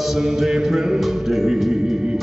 blossomed April day.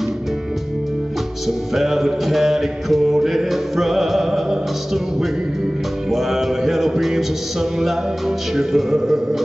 Some velvet candy coated frost away, while the yellow beams of sunlight shiver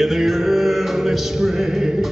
in the early spring.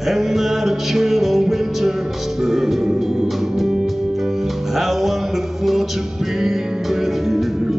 And now the chill of winter's through. How wonderful to be with you.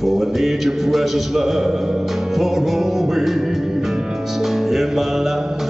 For I need your precious love for always in my life.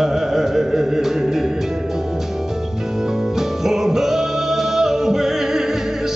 For always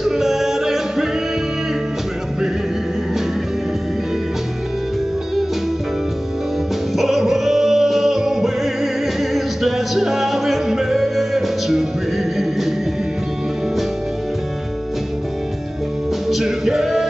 let it be with me. For always that's how meant to be. Together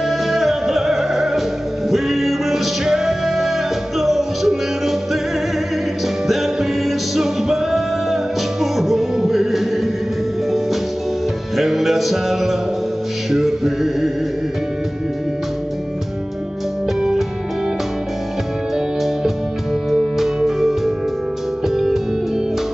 And that's how love should be.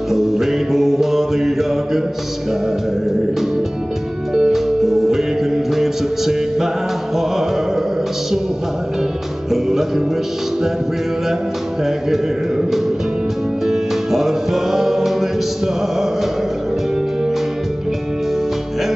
A rainbow on the August sky. Awakened dreams that take my heart so high. A lucky wish that we left hanging On a falling star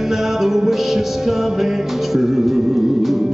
And now the wish is coming true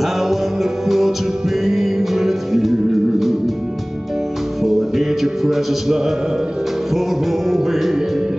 How wonderful to be with you for I need your precious love for always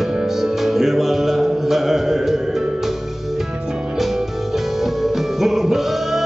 in my life. For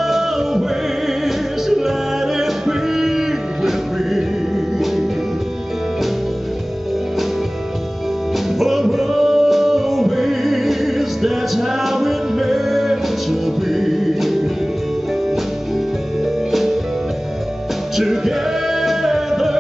how meant to be. Together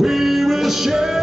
we will share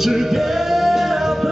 Together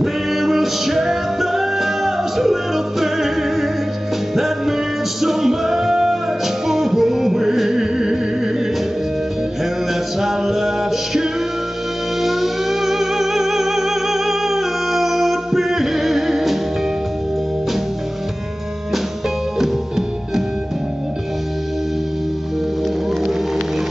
we will share those little things that mean so much.